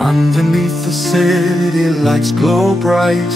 Underneath the city lights glow bright.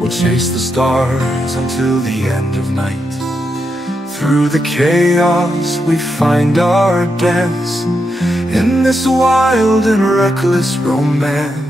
We'll chase the stars until the end of night. Through the chaos we find our dance In this wild and reckless romance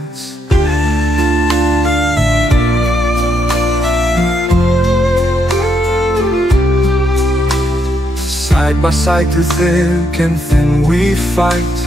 Side by side through thick and thin we fight.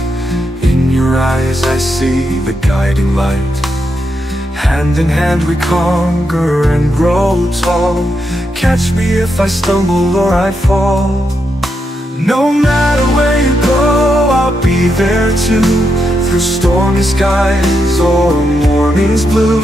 In your eyes I see the guiding light. Hand in hand we conquer and grow tall. Catch me if I stumble or I fall. No matter where you go, I'll be there too. Through stormy skies or morning's blue.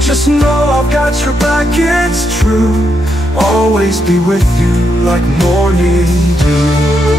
Just know I've got your back, it's true Always be with you like morning dew.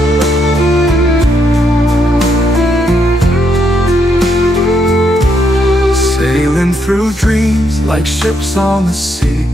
Sailing through dreams like ships on the sea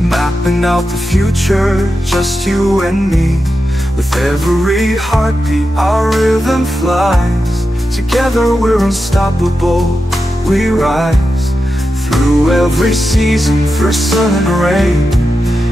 Mapping out the future, just you and me. With every heartbeat our rhythm flies. Together we're unstoppable, we rise. Through every season, through sun and rain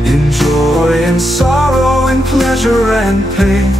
In joy and sorrow, in pleasure and pain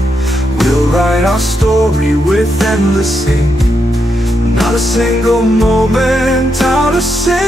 We'll write our story with endless sing Not a single moment out of sync.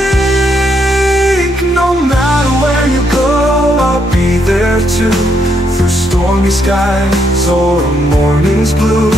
No matter where you go, I'll be there too. Through stormy skies or a morning's blue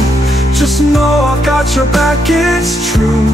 Just know I've got your back, it's true.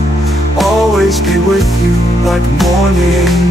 Always be with you like morning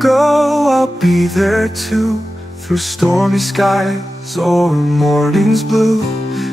go, I'll be there too. Through stormy skies or morning's blue.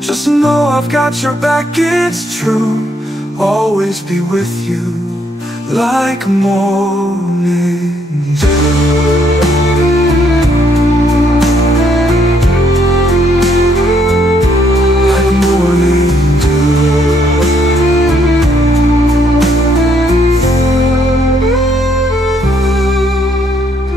Just know I've got your back, it's true. Always be with you like morning dew